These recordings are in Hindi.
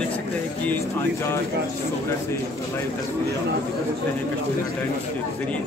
लगातार सोहरा से लाइव तस्वीरें आपको दिखा सकते हैं कश्मीर हेडलाइंस के ज़रिए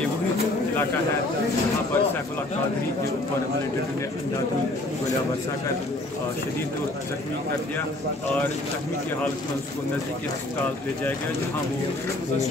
ये वही इलाका है। जहाँ पर सैफुल्ला कादरी के ऊपर मिलिटेंट ने अंधाधुन गोलियाँ बरसा कर शदीद जख्मी कर दिया और जख्मी की हालत में उसको नज़दीकी अस्पताल ले जाया गया, जहाँ वो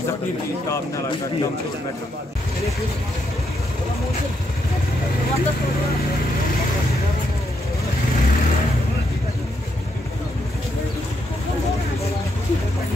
जख्मी की टाप न लगाकर दम तोड़ना था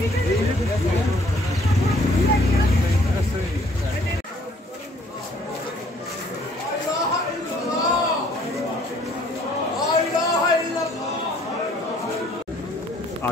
आप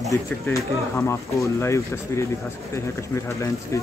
देख सकते हैं कि हम आपको लाइव तस्वीरें दिखा सकते हैं कश्मीर हेडलाइंस के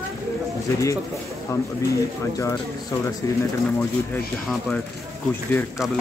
ज़रिए। हम अभी आचार सौरा श्रीनगर में मौजूद है, जहाँ पर कुछ देर कबल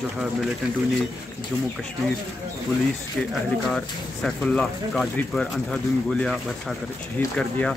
जो है मिलिटेंट ने जम्मू कश्मीर पुलिस के अहलकार सैफुल्ला कादरी पर अंधाधुन गोलियाँ बरसा कर शहीद कर दिया।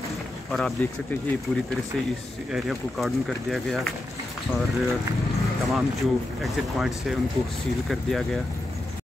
और आप देख सकते हैं कि पूरी तरह से इस एरिया को कार्डन कर दिया गया। और तमाम जो एग्ज़िट पॉइंट्स है उनको सील कर दिया गया।